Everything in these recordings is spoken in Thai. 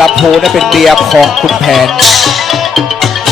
ลำพูนั้นเป็นเมียของคุณแผน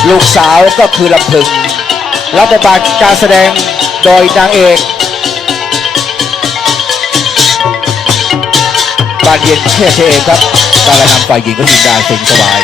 ลูกสาวก็คือลำพึงรับบทบาทการแสดงโดยนางเอกบานเย็นเทพเองครับการนำฝ่ายหญิงก็มีดาสิงห์สบาย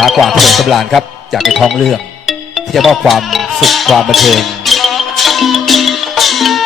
หากว่าถนนสำรานครับ จากในท้องเรื่อง ที่จะมอบความสุขความบันเทิง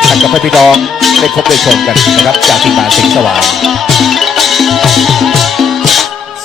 ให้กับพี่น้องได้พบได้ชมกันนะครับ จากทีมงานสิงห์สว่าง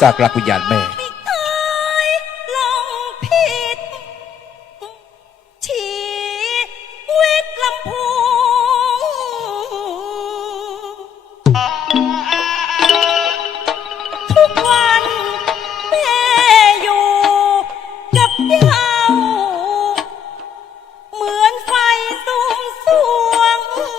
สากลักวิญญาณแม่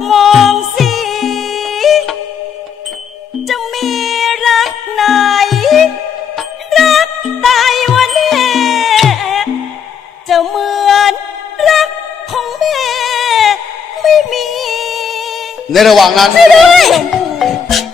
มองสีจะมีรักไหน รักตายวันแน่จะเหมือนรักของแม่ไม่มีในระหว่างนั้น ช่วยด้วย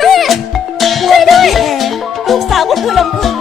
แม่ช่วยด้วยลูกสาวก็คือลำพึง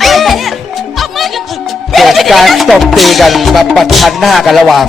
ไอ้เนี่ยเอาไม่ลำพึงเกิดการตบตีกันมาประชันหน้ากันระหว่าง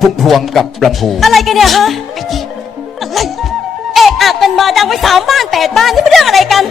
พุ่มพวงกับลำพูอะไรกันเนี่ยฮะอะไรเอะอะกันมาดังไปสามบ้านแปดบ้านนี่เป็นเรื่องอะไรกัน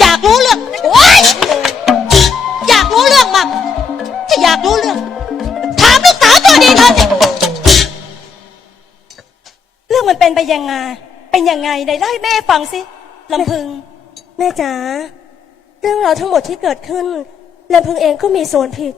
อยากรู้เรื่องโอ๊ยอยากรู้เรื่องมั้งจะอยากรู้เรื่อง ถามลูกสาวตัวดีเธอสิเรื่องมันเป็นไปยังไง เป็นยังไงไหนเล่าให้แม่ฟังสิลำพึง แม่จ๋าเรื่องราวทั้งหมดที่เกิดขึ้นลำพึงเองก็มีส่วนผิด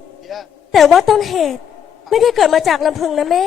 แต่ว่าต้นเหตุ ไม่ได้เกิดมาจากลำพึงนะแม่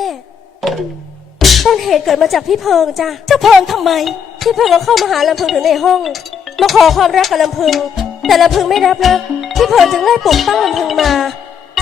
ต้นเหตุเกิดมาจากพี่เพิงจ้ะเจ้าเพิงทำไม พี่เพิงก็เข้ามาหาลำพึงถึงในห้อง มาขอความรักกับลำพึง แต่ลำพึงไม่รับรักพี่เพิงจึงไล่ปลุกปั้งลำพึงมา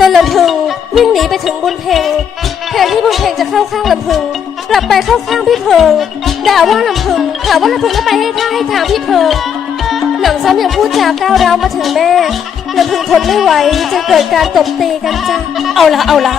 จนลำพึงวิ่งหนีไปถึงบุญเพงแทนที่บุญเพงจะเข้าข้างลำพึง กลับไปเข้าข้างพี่เพิงด่าว่าลำพึงถามว่าลำพึงไม่ไปให้ท่าให้ทางพี่เพิงหนังซ้ำยังพูดจาก้าวร้าวมาถึงแม่ลำพึงทนไม่ไหวจึงเกิดการตบตีกันจ้ะเอาละเอาละ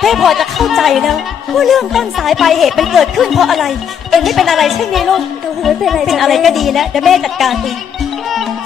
แม่พอจะเข้าใจแล้วว่าเรื่องต้นสายปลายเหตุมันเกิดขึ้นเพราะอะไร เอ็งไม่เป็นอะไรใช่ไหมลูกลำพึงไม่เป็นไรเป็นจ้ะอะไรก็ดีแล้วเดี๋ยวแม่จัดการเอง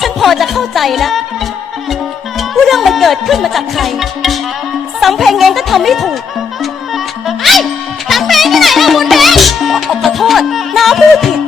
ฉันพอจะเข้าใจแล้วว่าเรื่องมันเกิดขึ้นมาจากใครสำเพ็งเองก็ทำไม่ถูกไอ้สำเพ็งที่ไหนล่ะบุญเพ็งขอโทษน้าพูดผิด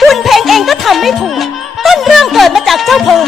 บุญเพ็งเองก็ทำไม่ถูก ต้นเรื่องเกิดมาจากเจ้าเพิง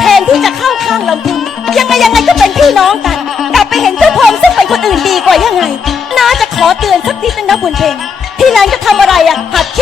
แทนที่จะเข้าข้างลำพึงยังไงยังไงก็เป็นพี่น้องกัน คนอื่นดีกว่ายังไงน้าจะขอเตือนสักทีนึงนะบุญเพ็งที่แรงจะทำอะไรอะหัดคิด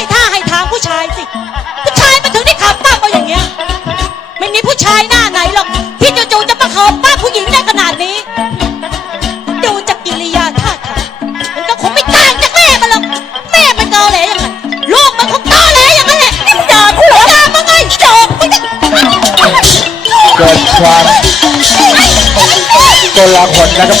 คนนะครับ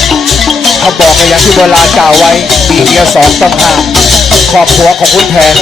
ถ้าบอกกันอย่างที่โบราณกล่าวไว้มีเมียสองต้องห้ามครอบครัวของคุณแผน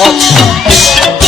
อ้